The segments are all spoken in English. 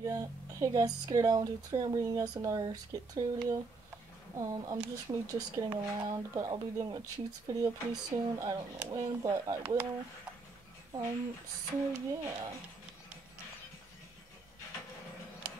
Hey guys, hey guys, it's Skate Down 123. I'm bringing you guys another Skate 3 video. Um, I'm just me just getting around, but I'll be doing a cheats video pretty soon. I don't know when, but I will. Um, so yeah.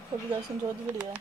Hope you guys enjoyed the video.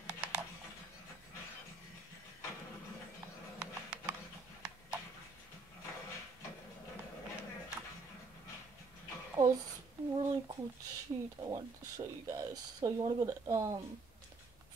Oh, this really cool cheat I wanted to show you guys. So you want to go to, um,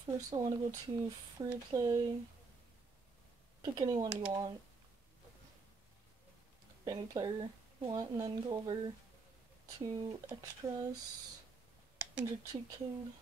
first I want to go to free play. Pick anyone you want. Any player you want, and then go over to extras, enter cheat code.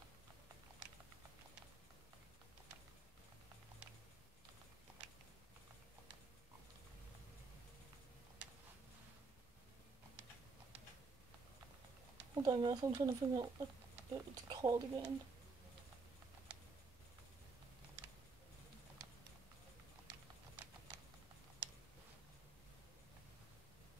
Hold on guys, I'm trying to figure out what it's called again.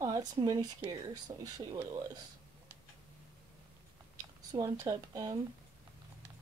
Ah, oh, it's mini skaters. Let me show you what it was. So you want to type M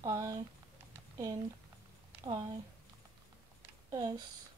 I N I S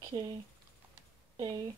K A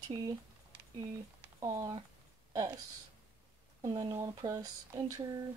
T E R S and then you want to press enter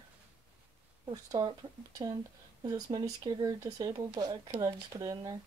or start pretend. Is this mini skater disabled but because I just put it in there.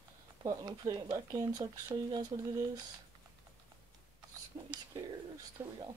But let me put it back in so I can show you guys what it is. Mini skaters there we go.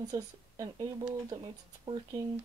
It says enabled that means it's working.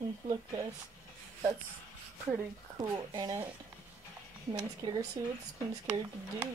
And look guys that's pretty cool ain't it? Mini skater see what this mini skater can do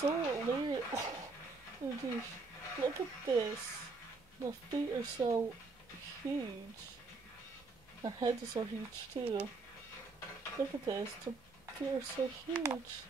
so lit. Oh, dude, look at this. The feet are so huge. The heads are so huge too. Look at this. The feet are so huge.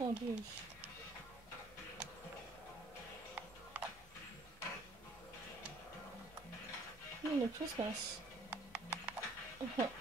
Oh, geez. Merry Christmas.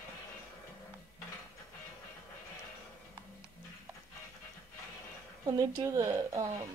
when they do the um,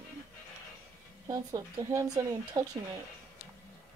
hand flip, their hand's not even touching it.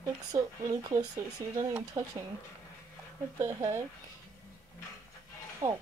Look so really closely, see, it's not even touching. What the heck? Oh,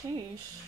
geez.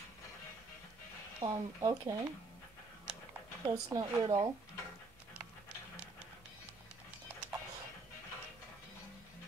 Um, okay. That's not weird at all.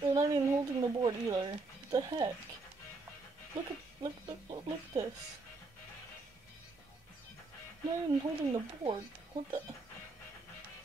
They're not even holding the board either. What the heck? Look at, look, look, look, look at this. Not even holding the board. What the?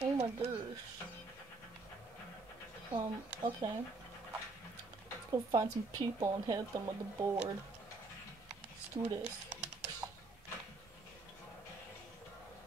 Oh my gosh. Um, okay. Let's go find some people and hit them with the board. Let's do this.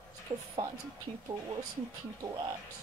Let's go find some people. Where's some people at?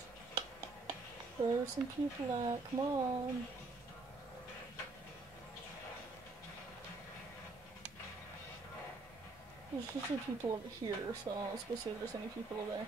Where's some people at? Come on. There's usually people over here, so let's go see if there's any people over there.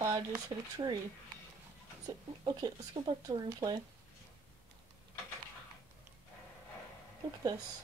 I just hit a tree. So, okay, let's go back to replay. Look at this.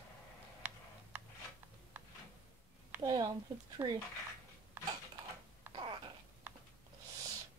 Bam, hit the tree.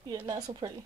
Yeah, not so pretty.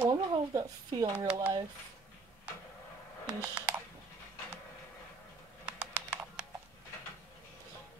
I wonder how that feel in real life. Eesh.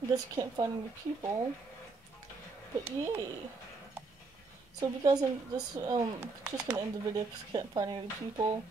I guess can't find any people. But yay. So because this um, just gonna end the video because I can't find any people.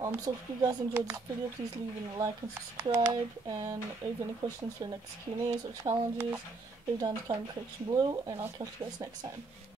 Um, so if you guys enjoyed this video, please leave a like and subscribe. And if you have any questions for next Q&As or challenges, leave down in the comment section below. And I'll catch you guys next time.